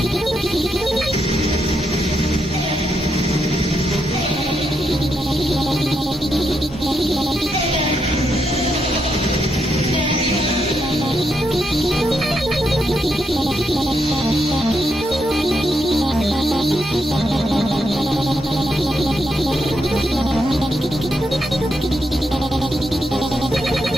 きききみないし!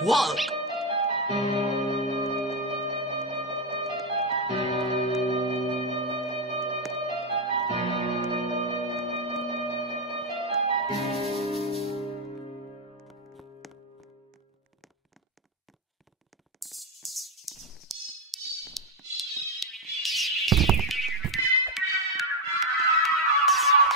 Whoa!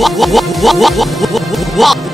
我我我我我我我我我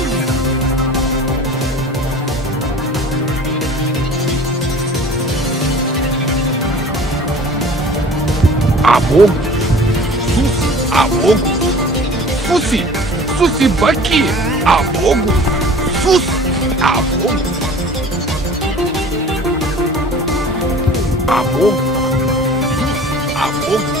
Sus, abogo?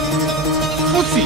Susi,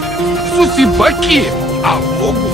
Susi Baki, abogo?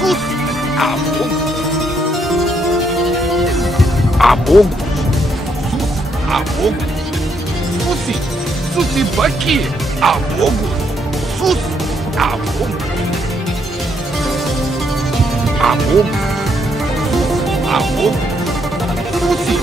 Sus, abogo? Abogo? Sus, abogo? Susi, Susi Baki, abogo? Sus, Afogo. Afogo. Afogo. Susi.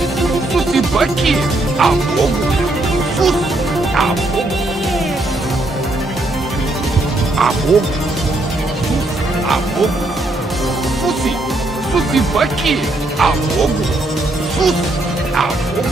Susi Baki. Afogo. Sus. Afogo. Afogo. Afogo. Susi. Susi Baki. Afogo. Sus. Afogo.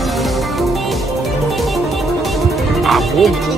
Afogo.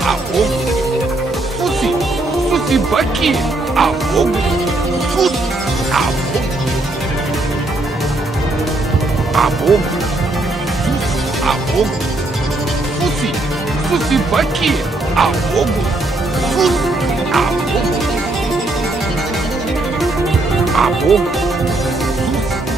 Afogo. Susi. Susi Baki. Afogo. Sus. Afogo. Afogo. Afogo. Susi. Susi Baki. Afogo. Sus. Afogo. Afogo.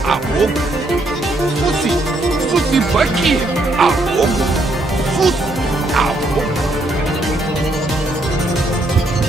Afogo. Susi. Susi Baki. Afogo. Sus. Afogo.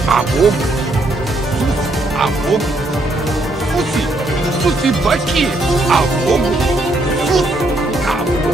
Afogo. Afogo. Susi. Susi Baki. Afogo. Sus. Afogo.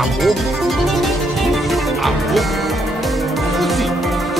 Afogo. Afogo. Susi.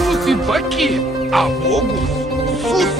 Susi Baki. Afogo. Sus.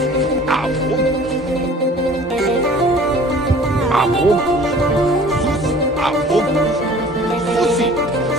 Afogo. Afogo. Afogo. Susi.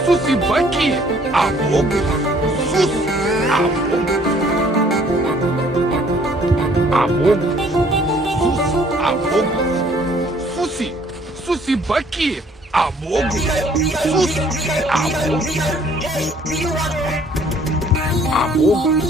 Susi Baki. Afogo. Sus. Afogo. Afogo. Sus. Afogo. Susi. Susi Baki. Afogo. Sus. Afogo. Afogo.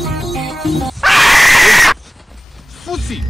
Susi.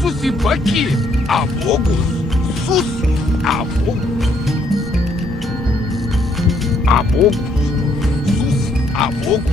Susi Baki. Afogo. Sus. Afogo. Afogo. Sus. Afogo.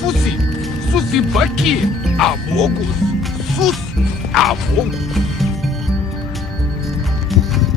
Susi. Susi Baki. Afogo. Sus. Afogo.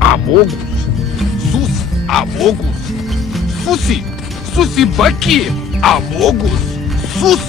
Afogo. Afogo. Susi. Susi Baki. Afogo. Sus.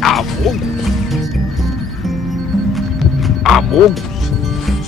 Afogo. Afogo.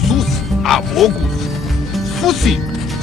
Sus. Afogo. Susi.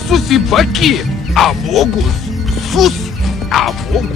Susi Baki. Afogo. Sus. Afogo.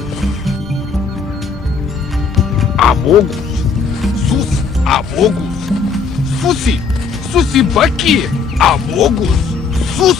Afogo. Sus. Afogo. Susi. Susi Baki. Afogo. Sus.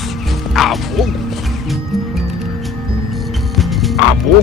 Afogo. Afogo.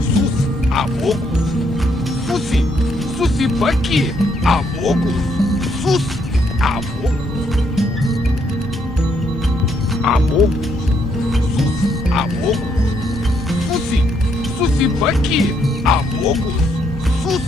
Sus. Afogo. Susi. Susi Baki. Afogo. Sus. Afogo. Afogo. Sus. Afogo. Susi. Susi Baki. Afogo. Sus.